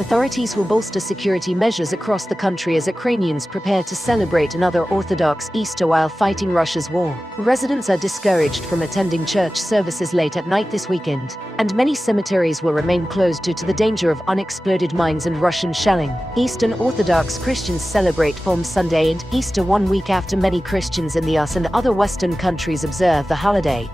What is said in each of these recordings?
Authorities will bolster security measures across the country as Ukrainians prepare to celebrate another Orthodox Easter while fighting Russia's war. Residents are discouraged from attending church services late at night this weekend, and many cemeteries will remain closed due to the danger of unexploded mines and Russian shelling. Eastern Orthodox Christians celebrate Palm Sunday and Easter one week after many Christians in the US and other Western countries observe the holiday.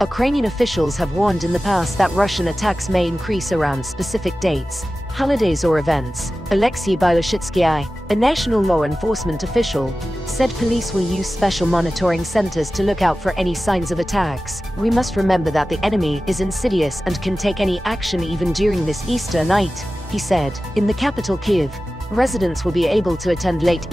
Ukrainian officials have warned in the past that Russian attacks may increase around specific dates, holidays or events. Alexei Biloshitsky, a national law enforcement official, said police will use special monitoring centers to look out for any signs of attacks. We must remember that the enemy is insidious and can take any action even during this Easter night, he said. In the capital Kiev, residents will be able to attend late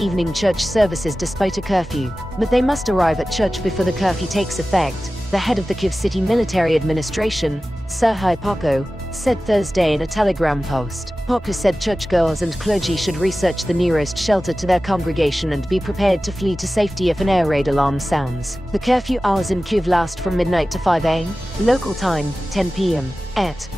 evening church services despite a curfew, but they must arrive at church before the curfew takes effect. The head of the Kiev City Military Administration, Serhiy Popko, said Thursday in a telegram post. Popko said churchgoers and clergy should research the nearest shelter to their congregation and be prepared to flee to safety if an air raid alarm sounds. The curfew hours in Kiev last from midnight to 5 a.m., local time, 10 p.m. At,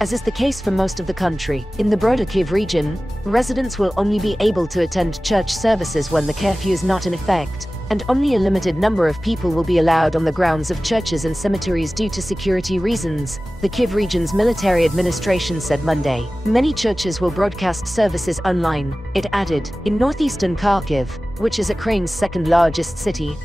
as is the case for most of the country, in the broader Kiev region, residents will only be able to attend church services when the curfew is not in effect, and only a limited number of people will be allowed on the grounds of churches and cemeteries due to security reasons, the Kiev region's military administration said Monday. Many churches will broadcast services online, it added. In northeastern Kharkiv, which is Ukraine's second largest city,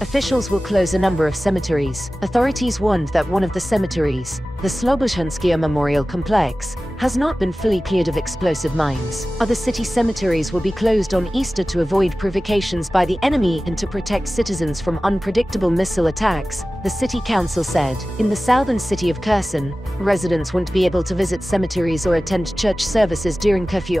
officials will close a number of cemeteries. Authorities warned that one of the cemeteries, the Slobozhenskaya Memorial Complex, has not been fully cleared of explosive mines. Other city cemeteries will be closed on Easter to avoid provocations by the enemy and to protect citizens from unpredictable missile attacks, the city council said. In the southern city of Kherson, residents won't be able to visit cemeteries or attend church services during curfew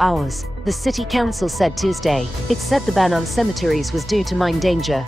hours, the city council said Tuesday. It said the ban on cemeteries was due to mine danger,